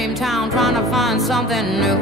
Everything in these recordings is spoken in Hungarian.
same town trying to find something new.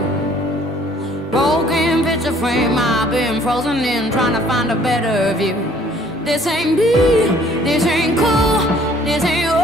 Broken picture frame, I've been frozen in trying to find a better view. This ain't me, this ain't cool, this ain't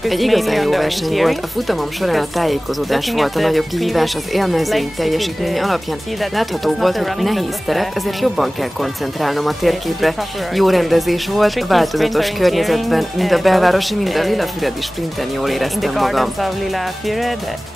Egy igazán jó verseny volt, a futamom során a tájékozódás volt a nagyobb kihívás, az élmezőny teljesítménye alapján látható volt, hogy nehéz terep, ezért jobban kell koncentrálnom a térképre. Jó rendezés volt, változatos környezetben, mind a belvárosi, mind a Lilafüredi sprinten jól éreztem magam.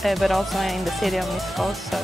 uh, but also in the city of Miskolc. So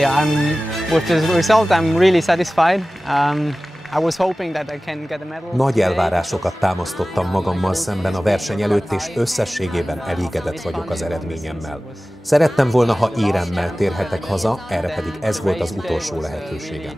yeah. I'm with the result. I'm really satisfied. Um. Nagy elvárásokat támasztottam magammal szemben a verseny előtt, és összességében elégedett vagyok az eredményemmel. Szerettem volna, ha éremmel térhetek haza, erre pedig ez volt az utolsó lehetőségem.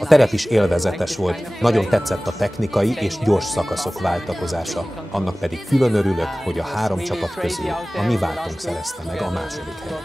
A terep is élvezetes volt, nagyon tetszett a technikai és gyors szakaszok váltakozása, annak pedig külön örülök, hogy a három csapat közül a mi váltunk szerezte meg a második helyet.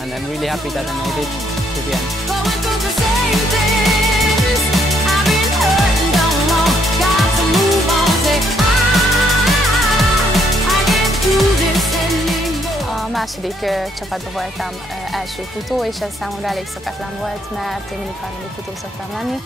and I'm really happy that I made it to the end. Második csapatban voltam első futó, és ez számomra elég szokatlan volt, mert én mindig harmadik futó szoktam lenni.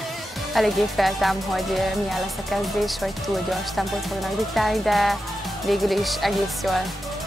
Eléggé féltem, hogy milyen lesz a kezdés, hogy túl gyors tempót fognak diktálni, de végül is egész jól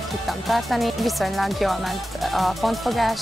tudtam tartani. Viszonylag jól ment a pontfogás.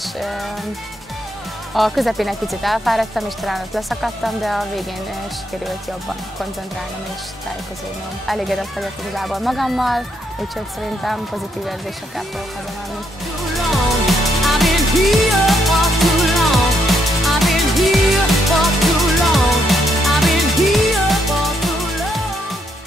A közepén egy picit elfáradtam, és talán ott leszakadtam, de a végén ö, sikerült jobban koncentrálnom és tájékozódnom. Elégedett vagyok igazából magammal, úgyhogy szerintem pozitív érzésekkel fogok hazamenni.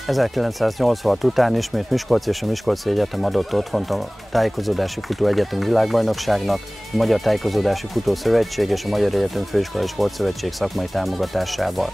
1986 után ismét Miskolc és a Miskolci Egyetem adott otthont a Tájékozódási Futó Egyetemi Világbajnokságnak, a Magyar Tájékozódási Futó Szövetség és a Magyar Egyetem Főiskola Sportszövetség szakmai támogatásával.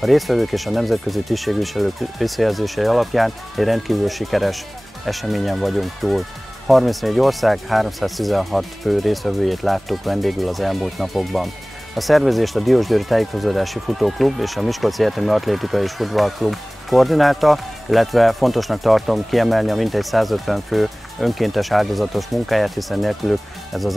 A résztvevők és a nemzetközi tisztségviselők visszajelzései alapján egy rendkívül sikeres eseményen vagyunk túl. 34 ország, 316 fő résztvevőjét láttuk vendégül az elmúlt napokban. A szervezést a Diósgyőri Tájékozódási Futóklub és a Miskolci Egyetemi Atlétikai és Futballklub koordinálta, illetve fontosnak tartom kiemelni a mintegy 150 fő önkéntes áldozatos munkáját, hiszen nélkülük ez az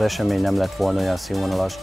esemény nem lett volna olyan színvonalas.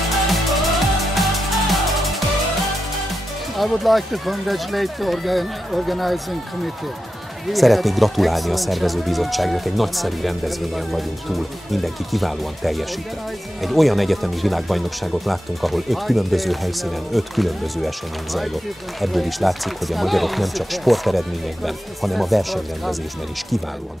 I would like to congratulate the organ, organizing committee. Szeretnék gratulálni a szervezőbizottságnak, egy nagyszerű rendezvényen vagyunk túl, mindenki kiválóan teljesített. Egy olyan egyetemi világbajnokságot láttunk, ahol öt különböző helyszínen öt különböző esemény zajlott. Ebből is látszik, hogy a magyarok nem csak sporteredményekben, hanem a versenyrendezésben is kiválóan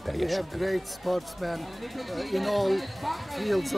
sportsmen uh, fields.